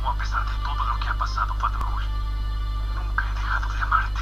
amo a pesar de todo lo que ha pasado, Fatmagul. Nunca he dejado de amarte.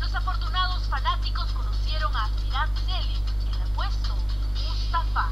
Los afortunados fanáticos conocieron a Aspirat Nelly, el apuesto Mustafa.